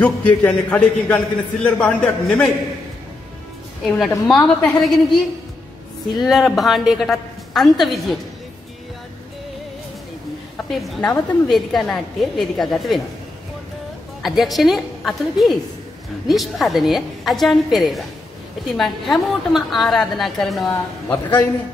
යුක්තිය කියන්නේ කඩේකින් ගන්න තියෙන සිල්ලර් භාණ්ඩයක් නෙමෙයි. ඒ වුණාට මාව පැහැරගෙන ගියේ සිල්ලර භාණ්ඩයකටත් අන්ත විදියට. අපේ නවතම වේදිකා නාට්‍ය වේදිකාගත වෙනවා. අධ්‍යක්ෂණය අතුල පීරිස්. නිෂ්පාදනය අජානි පෙරේරා. ඉතින් මම හැමෝටම ආරාධනා කරනවා මතකයිනේ